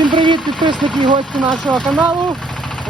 Всім привіт, підписники і гості нашого каналу.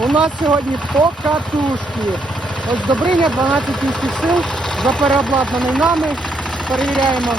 У нас сьогодні покатушки. Ось Добриня, 12 кінських сил, запереобладнаний нами. Перевіряємо,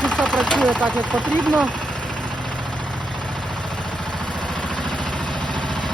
чи все працює так, як потрібно.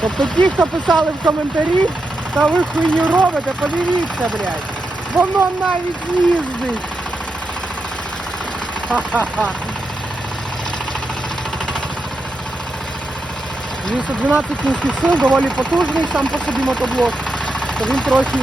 Тобто ті, хто писали в коментарі, та ви хуйню робите, подивіться, блядь. Воно навіть їздить. Ха-ха-ха. 212 кінських сил, доволі потужний сам по собі мотоблок. То він трохи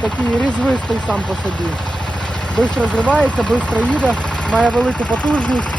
такий різвистий сам по собі. Бистро зривається, бистро їде, має велику потужність.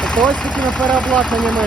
Тобто ось такими переобладнаннями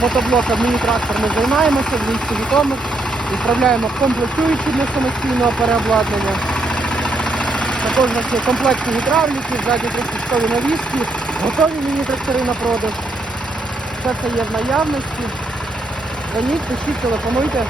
мотоблока міні-трактор ми займаємося, 200 Житомир. Відправляємо комплектуючі для самостійного переобладнання. Також у нас є комплексні гідравліки, задні трьохпістові навіски, готові міні-трактори на продаж. Все це є в наявності. Дзвоніть, пишіть, телефонуйте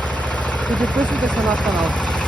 і підписуйтесь на наш канал.